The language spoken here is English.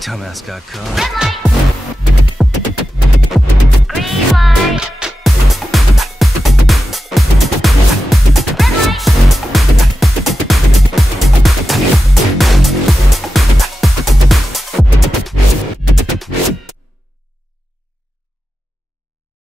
Dumbass got caught.